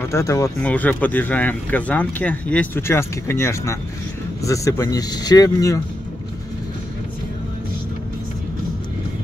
Вот это вот мы уже подъезжаем к Казанке. Есть участки, конечно, засыпаны щебню.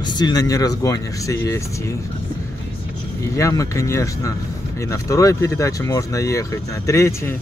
Сильно не разгонишься есть. И, и ямы, конечно. И на второй передаче можно ехать, на третьей.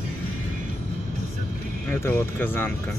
Это вот Казанка.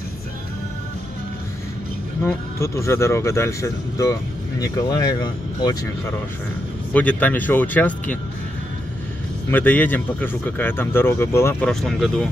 Ну, тут уже дорога дальше до Николаева очень хорошая. Будет там еще участки. Мы доедем, покажу, какая там дорога была в прошлом году.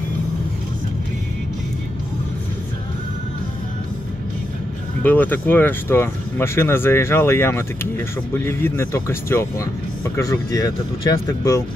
Было такое, что машина заезжала, ямы такие, чтобы были видны только стекла. Покажу, где этот участок был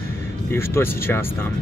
и что сейчас там.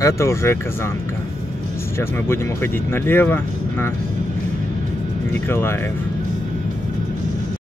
Это уже Казанка. Сейчас мы будем уходить налево на Николаев.